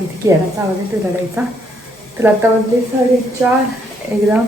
तिथे किराणाचा आवाज येतो रडायचा. तर आता वाजले साडेचार एकदम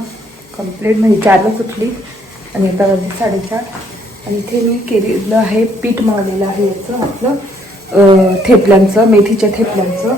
कंप्लीट म्हणजे चारला सुटली. आणि आता वाजले साडेचार आणि इथे मी केलेलं आहे पीठ मारलेलं आहे याचं आपलं थेपल्यांचं मेथीच्या थेपल्यांचं.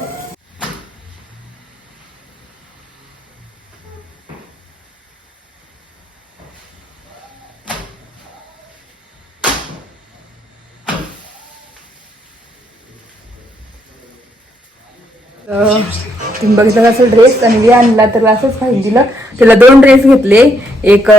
तुम्ही बघितलं असेल ड्रेस आणि मी आणला तर असंच पाहिजे दिलं. त्याला दोन ड्रेस घेतले. एक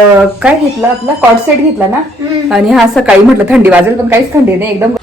काय घेतला आपला? कॉट सेट घेतला ना? आणि हा सकाळी म्हटलं थंडी वाजेल पण काहीच थंडी नाही. एकदम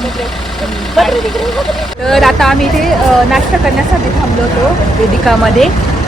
तर आता आम्ही इथे नाश्ता करण्यासाठी थांबलो होतो वेदिकामध्ये.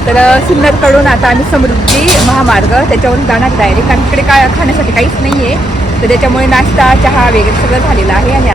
तर अ, सिन्नरकडून आता आम्ही समृद्धी महामार्ग त्याच्यावरून जाणार डायरेक्ट कारण इकडे काय खाण्यासाठी काहीच नाही आहे तर त्याच्यामुळे नाश्ता चहा वगैरे सगळं झालेलं आहे आणि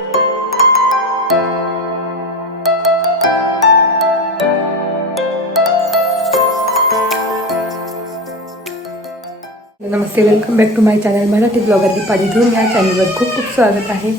नमस्ते welcome back to my channel Marathi blogger Deepali Dhun या. चॅनलवर खूप खूप स्वागत आहे.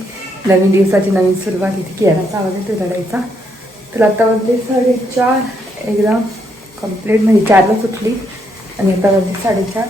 नवीन दिवसाची नवीन सुरुवात इथे किराणाचा आवाज येतो रडायचा तर आता वाजले साडेचार एकदम कंप्लीट म्हणजे चारला सुटली आणि आता वाजले साडेचार.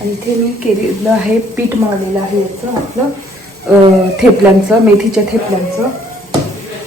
आणि इथे मी केलेलं आहे पीठ मळलेलं आहे याचं आपलं थेपल्यांचं मेथीच्या थेपल्यांचं.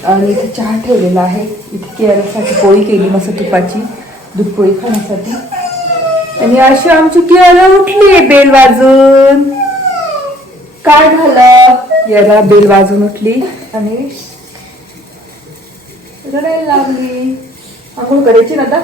आणि इथे चहा ठेवलेला आहे. इथे केळ्यासाठी पोळी केली मस्त तुपाची दूध पोळी खाण्यासाठी. आणि अशी आमची कियाला उठली बेल वाजून. काय झालं? याला बेल वाजून उठली. आणि रडायला लागली. आंघोळ करायची ना आता.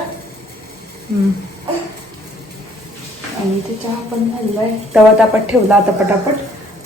आणि इथे चहा पण झालेला तवा तापत ठेवला आता पटापट.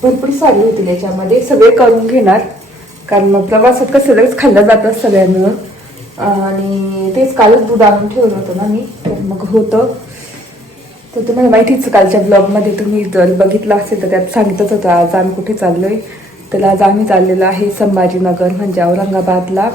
भरपूर साडी होतील याच्यामध्ये. सगळे करून घेणार. कारण मग प्रवासात कसं लगेच खाल्लं जातं सगळ्या मिळून आणि तेच कालच दूध आणून ठेवलं होतं ना मी. तर मग होतं. तर तुम्हाला माहितीच कालच्या ब्लॉगमध्ये तुम्ही जर बघितलं असेल तर त्यात सांगितलंच होतं आज आम्ही कुठे चाललोय. तर आज आम्ही चाललेलो आहे संभाजीनगर म्हणजे औरंगाबादला.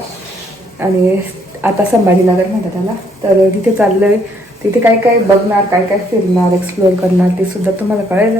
आणि आता संभाजीनगर म्हणतात त्याला. तर तिथे चाललं आहे तिथे काय काय बघणार काय काय फिरणार एक्सप्लोअर करणार ते सुद्धा तुम्हाला कळेल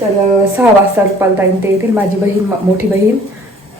तर सहा वाजता रुपालताईन ते येतील माझी बहीण मोठी बहीण.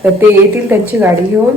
तर ते येतील त्यांची गाडी घेऊन.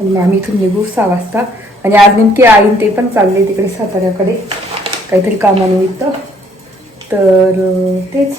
आणि मग आम्ही इथून निघू सहा वाजता. आणि आज नेमकी आईन ते पण चालले तिकडे साताऱ्याकडे काहीतरी कामानिमित्त. तर तेच.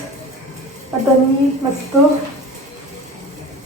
आता मी मस्त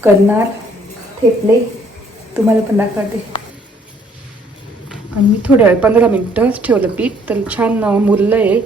करणार थेपले. तुम्हाला पण दाखवते. आणि मी थोड्या वेळ पंधरा मिनटंच ठेवलं पीठ. तर छान मुरलं आहे.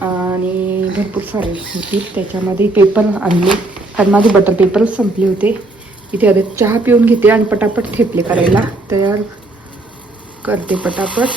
आणि भरपूर सारे पीठ त्याच्यामध्ये पेपर आणले. कारण माझे बटर पेपरच संपले होते. इथे आता चहा पिऊन घेते आणि पटापट थेपले करायला. तयार करते पटापट.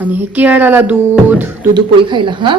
आणि हे केळाला दूध. दूध पोळी खायला हां?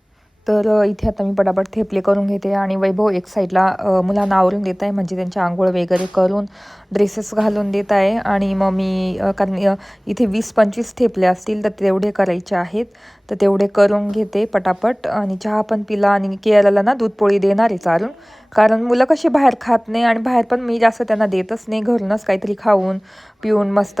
तर इथे आता मी पटापट थेपले करून घेते आणि वैभव एक साईडला मुलांना आवरून देत आहे. म्हणजे त्यांच्या आंघोळ वगैरे करून ड्रेसेस घालून देत आहे. आणि मग मी कारण इथे वीस पंचवीस थेपले असतील तर तेवढे करायचे आहेत. तर तेवढे करून घेते पटापट. आणि चहा पण पिला आणि केअरला ना दूध पोळी देणार आहे चालून कारण मुलं कशी बाहेर खात नाही आणि बाहेर पण मी जास्त त्यांना देतच नाही. घरूनच काहीतरी खाऊन पिऊन मस्त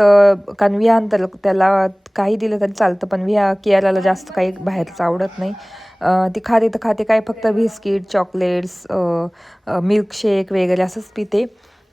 कारण विहान तर त्याला काही दिलं तरी चालतं. पण विहा केळाला जास्त काही बाहेरचं आवडत नाही. ती खाते तर खाते काय फक्त बिस्किट चॉकलेट्स मिल्कशेक वगैरे असंच पिते.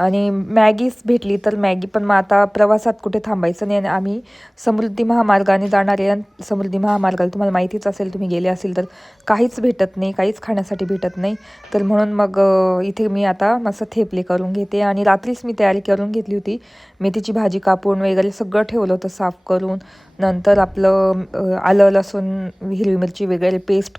आणि मॅगीच भेटली तर मॅगी पण मग आता प्रवासात कुठे थांबायचं नाही आणि आम्ही समृद्धी महामार्गाने जाणारे आणि समृद्धी महामार्गाला तुम्हाला माहितीच असेल तुम्ही गेले असेल तर काहीच भेटत नाही काहीच खाण्यासाठी भेटत नाही. तर म्हणून मग इथे मी आता मस्त थेपले करून घेते आणि रात्रीच मी तयारी करून घेतली होती. मेथीची भाजी कापून वगैरे सगळं ठेवलं होतं साफ करून. नंतर आपलं आलं लसूण हिरवी मिरची वगैरे पेस्ट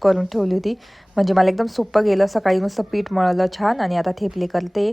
करून ठेवली होती. म्हणजे मला एकदम सोपं गेलं सकाळी नुसतं पीठ मळलं छान आणि आता थेपले करते.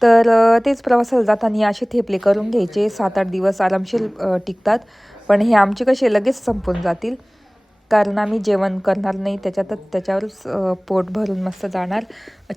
तर तेच प्रवासाला जाताना असे थेपले करून घ्यायचे. सात आठ दिवस आरामशीर टिकतात. पण हे आमचे कसे लगेच संपून जातील? कारण आम्ही जेवण करणार नाही. त्याच्यातच त्याच्यावरच पोट भरून मस्त जाणार.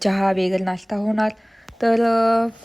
चहा वगैरे नाश्ता होणार. तर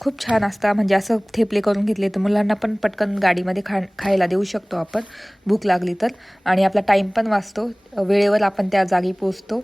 खूप छान असता. म्हणजे असं थेपले करून घेतले तर मुलांना पण पटकन गाडीमध्ये खा खायला देऊ शकतो आपण. भूक लागली तर. आणि आपला टाईम पण वाचतो. वेळेवर आपण त्या जागी पोचतो.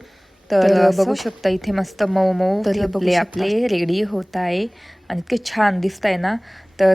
तर बघू शकता इथे मस्त मऊ मऊ थेपले आपले रेडी होत आहे. आणि इतके छान दिसत आहे ना. तर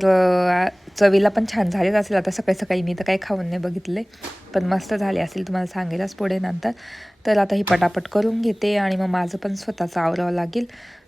चवीला पण छान झालेच असेल. आता सकाळी सकाळी मी तर काही खाऊन नाही बघितले. पण मस्त झाले असेल तुम्हाला सांगेलच पुढे नंतर. तर आता ही पटापट करून घेते आणि मग माझं पण स्वतःचं आवरावं लागेल.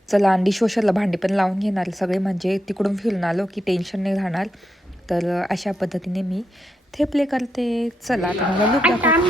चला अंडी शोषरला भांडी पण लावून घेणार. सगळे म्हणजे तिकडून फिरून आलो की टेन्शन नाही राहणार. तर अशा पद्धतीने मी थेपले करते. चला आता मला लुक दाखव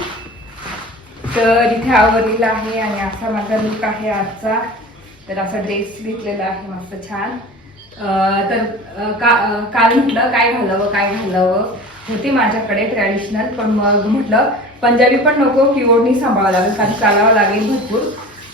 तर इथे आवरलेला आहे आणि असा माझा लुक आहे आजचा. तर असा ड्रेस घेतलेला आहे मस्त छान. तर का काल म्हटलं काय घालावं काय घालावं? होते माझ्याकडे ट्रॅडिशनल पण मग म्हटलं पंजाबी पण नको की ओढणी सांभाळावं लागेल कारण चालावं लागेल भरपूर.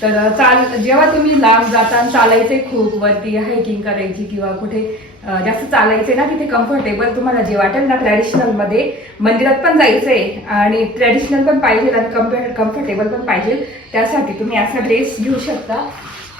तर चाल जेव्हा तुम्ही लांब जाता चालायचे खूप वरती हायकिंग करायची किंवा कुठे जास्त चालायचंय ना तिथे कम्फर्टेबल तुम्हाला जे वाटेल ना ट्रॅडिशनलमध्ये मंदिरात पण जायचंय आणि ट्रॅडिशनल पण पाहिजे आणि कम्फर्ट कम्फर्टेबल पण पाहिजे. त्यासाठी तुम्ही असा ड्रेस घेऊ शकता.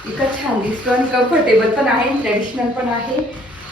इतकं छान दिसतो आणि कम्फर्टेबल पण आहे ट्रॅडिशनल पण आहे.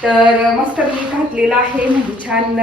तर मस्त मी घातलेला आहे म्हणजे छान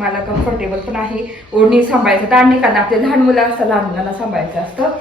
मला कम्फर्टेबल पण आहे. ओढणी सांभाळायचं तर नाही कारण आपले लहान मुलं असतं लहान मुलांना सांभाळायचं असतं.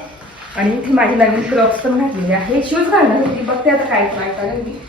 आणि इथे माझे नवीन फ्रॉक्स पण घातलेले आहे. शूज घालणार होती बघते आता काय ट्राय करेल मी.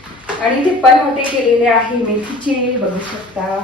आणि ते पराठे केलेले आहे मेथीचे बघू शकता.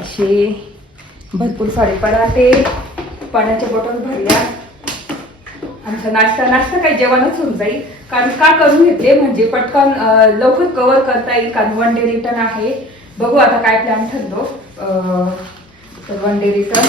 असे भरपूर सारे पराठे पाण्याच्या बॉटल भरल्या. आमचा नाश्ता नाश्ता काही जेवणच होऊन जाईल. कारण का करून घेतले? म्हणजे पटकन लवकर कव्हर करता येईल. कारण वन डे रिटर्न आहे. बघू आता काय प्लॅन ठरलो तर वन डे रिटर्न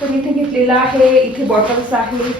तर इथे घेतलेला आहे. इथे बॉटल्स आहे.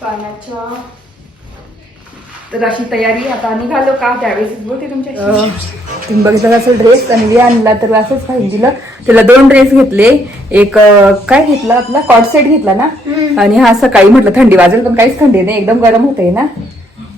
पाण्याच्या. तर अशी तयारी आता निघालो का? त्यावेळेस बोलते तुमच्या तुम्ही बघितलं असेल ड्रेस आणि आणला तर असंच पाहिजे त्याला दोन ड्रेस घेतले. एक काय घेतला आपला? कॉट सेट घेतला ना? आणि हा सकाळी म्हटलं थंडी वाजेल पण काहीच थंडी नाही. एकदम गरम होते ना?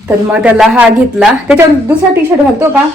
तर मग त्याला हा घेतला. त्याच्यावर दुसरा टी शर्ट घालतो का?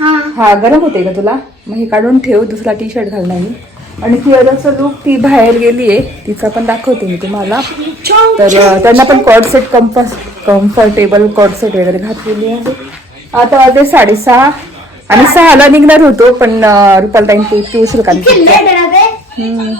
हा. गरम होते का तुला? मग हे काढून ठेव दुसरा टी शर्ट घालणार मी. आणि ती लुक ती बाहेर गेली आहे तिचा पण दाखवते मी तुम्हाला. तर त्यांना पण coord set comfort comfortable coord set वगैरे घातलेली आहे. आता वाजले साडेसहा आणि सहाला निघणार होतो पण रुपाल ते ते उशीर कारण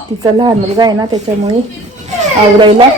तिचा लहान मुलगा आहे ना त्याच्यामुळे आवरायला.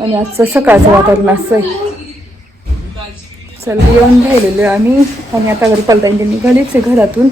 आणि आजचं सकाळचं वातावरण असं आहे. चल येऊन राहिलेलो आम्ही. आणि आता रुपालताईन ते निघालीच आहे घरातून.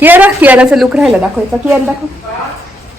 कियारा कियाराचा लुक राहिला दाखवायचा कियारा दाखव.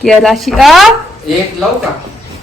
कियारा अशी आ? एक लावू का?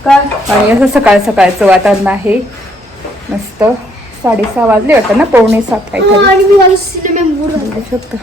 का आणि असं सकाळ सकाळचं वातावरण आहे. मस्त. साडेसहा वाजले वाटतं ना पावणे सात काहीतरी. बघू शकता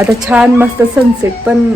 आता छान मस्त सनसेट पण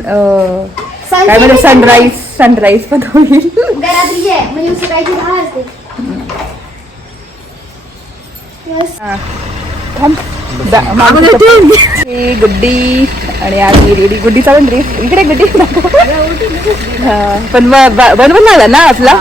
काय म्हणजे सनराईज सनराईज पण होईल. थांब. ही गुड्डी आणि आम्ही रेडी. गुड्डीचा पण ड्रेस इकडे गुड्डी. हा, पण ब- ब- बरोबर झाला ना आपला?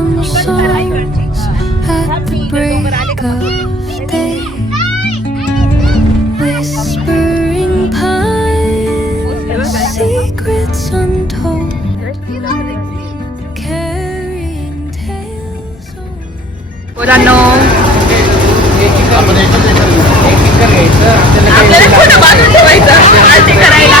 घ्यायचं. आपल्याला खोटं बांधून ठेवायचं? आरती करायला.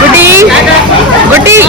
गुड्डी गुड्डी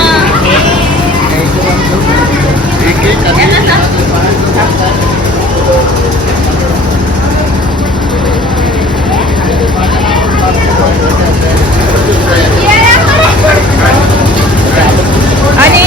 आणि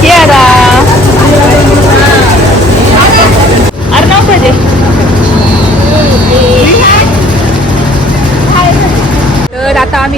कियारा अर्णव पाहिजे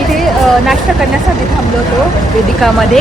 इथे थांबलो होतो वेदिकामध्ये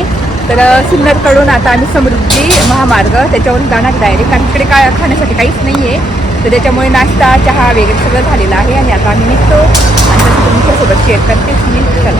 तर सिन्नरकडून आता आम्ही समृद्धी महामार्ग त्याच्यावरून जाणार डायरेक्ट कारण तिकडे काय खाण्यासाठी काहीच नाही आहे तर त्याच्यामुळे नाश्ता चहा वगैरे सगळं झालेलं आहे. आणि आता आम्ही निघतो. आणि तुमच्यासोबत शेअर करतेच मी चला.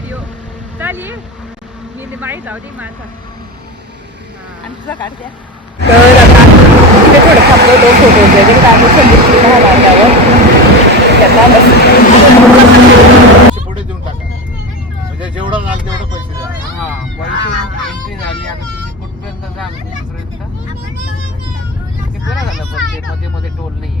मध्ये मध्ये टोल नाही.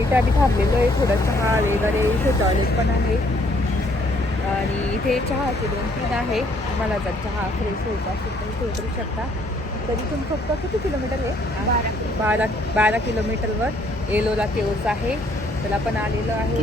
इथे आम्ही थांबलेलो आहे थोडं चहा वगैरे इथे टॉयलेट पण आहे. आणि इथे चहाचे दोन तीन आहे. तुम्हाला जर चहा फ्रेश होत असेल तर उतरू शकता. तरी इथून फक्त किती किलोमीटर आहे? बारा. बारा बारा किलोमीटरवर एलोरा केव्स आहे. तर आपण आलेलो आहे.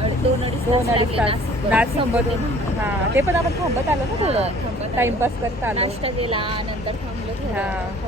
दोन अडीच तास नाशिकमधून हां ते पण आपण थांबत आलो ना थोडं. टाइमपास करत आलो. नाश्ता केला नंतर थांबलो हां.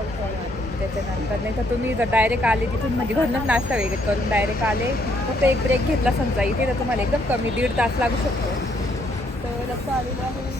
त्याच्यानंतर नाही तर तुम्ही जर डायरेक्ट आले तिथून म्हणजे घरनंच नाश्ता वगैरे करून डायरेक्ट आले फक्त एक ब्रेक घेतला समजा. इथे तर तुम्हाला एकदम कमी दीड तास लागू शकतो. तर असं आलेलं आहे.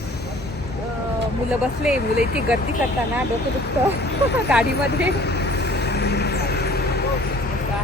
मुलं बसले मुलं इतकी गर्दी करताना डोकं दुखतं. गाडीमध्ये.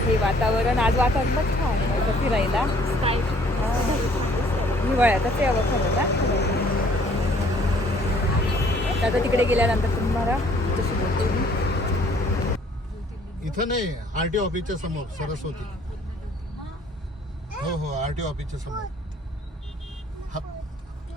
आहे वातावरण. आज वातावरण पण छान आहे. असं फिरायला. हां. हिवाळ्यातच यावं खरं ना. आता तिकडे गेल्यानंतर तुम्हाला जशी बोलते मी. इथं नाही आर टी ऑफिसच्या समोर सरस्वती. हो हो आर टी ऑफिसच्या समोर. हा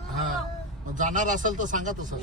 हा. मग जाणार असेल तर सांगा तसं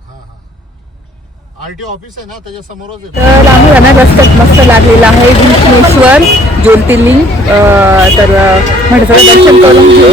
हा हा आरटीओ ऑफिस आहे ना त्याच्या समोरच आहे. तर आम्हाला ना रस्त्यात मस्त लागलेला आहे भीष्मेश्वर ज्योतिर्लिंग. तर म्हटलं चला दर्शन करून घेऊ.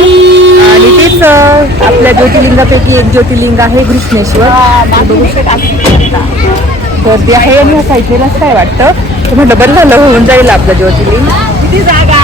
आणि तेच आपल्या ज्योतिर्लिंगापैकी एक ज्योतिर्लिंग आहे घृष्णेश्वर ते बघू शकता. गर्दी आहे आणि हा साईडने रस्ता आहे वाटतं. तर म्हटलं बरं झालं होऊन जाईल आपलं ज्योतिर्लिंग. किती जागा?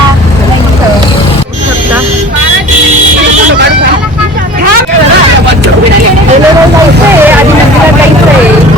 जायचंय आधी नदीला जायचंय.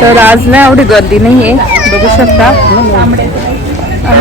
तर आज ना एवढी गर्दी नाही आहे बघू शकता.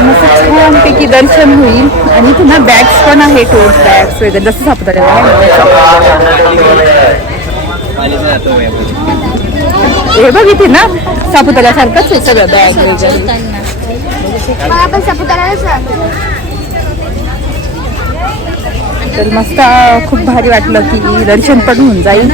मस्त छानपैकी दर्शन होईल. आणि ना बॅग्स पण आहे टोट बॅग्स वगैरे जसं सापडत हे बघ इथे ना सापुतऱ्यासारखंच आहे सगळं बॅग वगैरे. आपण तर मस्त खूप भारी वाटलं की दर्शन पण होऊन जाईल.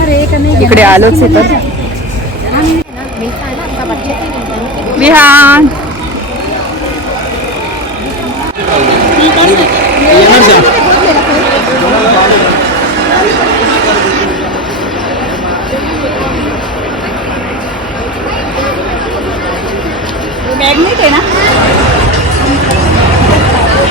इकडे आलोच आहे तर. विहान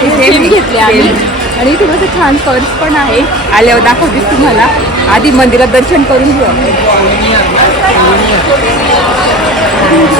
ज्योतिर्लिंग घेतले आम्ही आणि इथे मस्त छान पर्स पण आहे आल्यावर दाखवतेस तुम्हाला आधी मंदिरात दर्शन करून घेऊ आपण.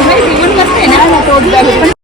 नाही, जेवण मस्त आहे ना